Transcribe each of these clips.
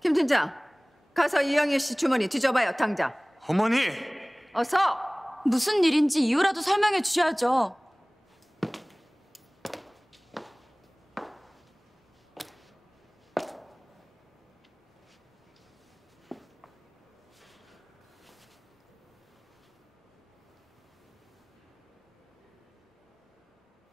김 팀장, 가서 이영애 씨 주머니 뒤져봐요, 당장. 어머니! 어서! 무슨 일인지 이유라도 설명해 주셔야죠.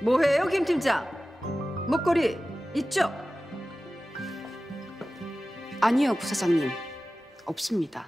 뭐해요, 김 팀장? 목걸이 있죠? 아니요, 부사장님. 없습니다.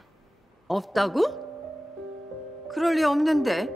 없다고? 그럴 리 없는데.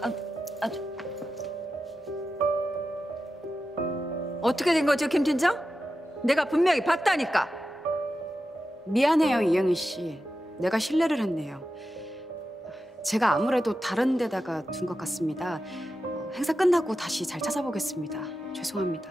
아, 아, 어떻게 된 거죠, 김 팀장? 내가 분명히 봤다니까. 미안해요, 이영희 씨. 내가 실례를 했네요. 제가 아무래도 다른 데다가 둔 것 같습니다. 어, 행사 끝나고 다시 잘 찾아보겠습니다. 죄송합니다.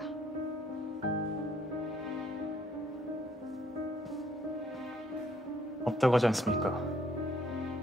없다고 하지 않습니까?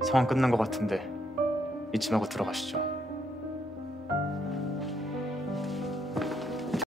상황 끝난 것 같은데 잊지 말고 들어가시죠.